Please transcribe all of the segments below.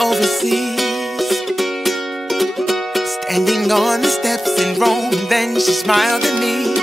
overseas. Standing on the steps in Rome, then she smiled at me.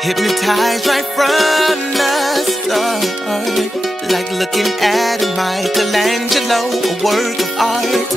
Hypnotized right from the start. Like looking at a Michelangelo, a work of art.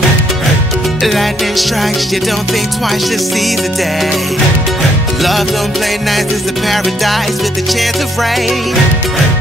Lightning strikes, you don't think twice, just see the day. Love don't play nice, it's a paradise with a chance of rain.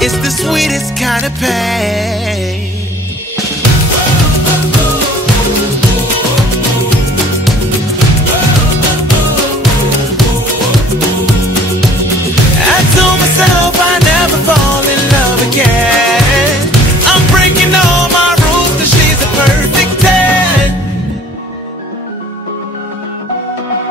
It's the sweetest kind of pain.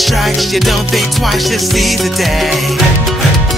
Strikes, you don't think twice, just seize the day.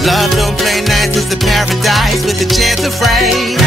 Love don't play nice, it's a paradise with a chance of rain.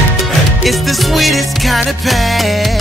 It's the sweetest kind of pain.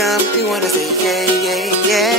Mm, that girl make me wanna say yeah, yeah, yeah.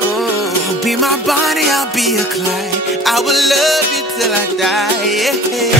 Mm, be my Bonnie, I'll be a Clyde. I will love you till I die. Yeah.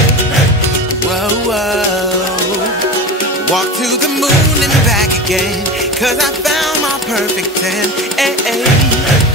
Whoa, whoa. Walk to the moon and back again. Cause I found my perfect 10. Hey, hey.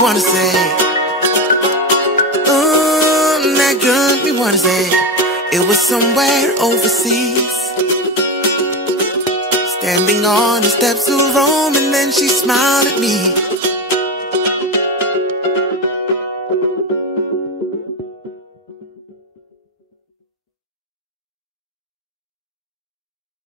Wanna say. Mm, that girl me wanna say. It was somewhere overseas. Standing on the steps of Rome, and then she smiled at me.